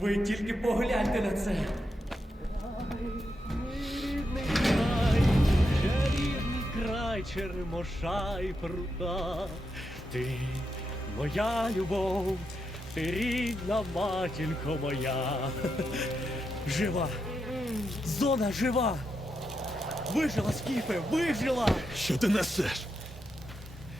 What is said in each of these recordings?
Ви тільки погляньте на це. Рідний край, край, черемоша і прута. Ти моя любов, ти рідна матінко моя. Жива. Зона жива. Вижила, Скіфе, вижила. Що ти несеш?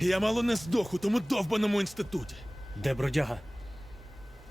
Я мало не здох у тому довбаному інституті. Де бродяга?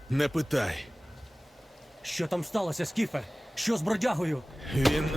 Не питай. Що там сталося, Скіфе? Що з бродягою? Він.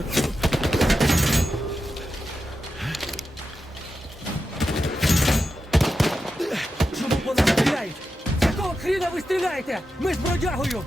Чому нас стріляють? Якого хріна ви стріляєте? Ми з бродягою!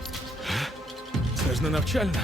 Це ж не навчальна.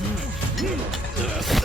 Uh.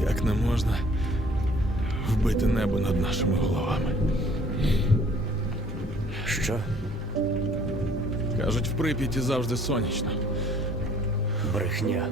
Як не можна вбити небо над нашими головами. Що? Кажуть, в Прип'яті завжди сонячно. Брехня.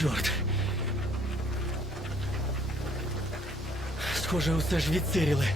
Чорт. Схоже, усе ж відсиріли.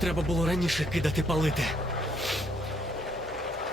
Треба було раніше кидати палити.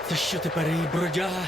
Це що тепер і бродяга,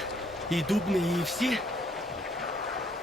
і дубний, і всі?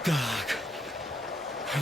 Так.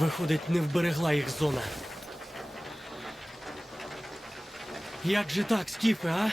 Виходить, не вберегла їх зона. Як же так, Скіфе, а?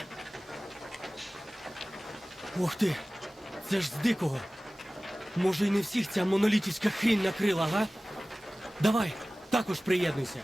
Ух ти! Це ж з дикого. Може, і не всіх ця монолітівська хрінь накрила, га? Давай, також приєднуйся.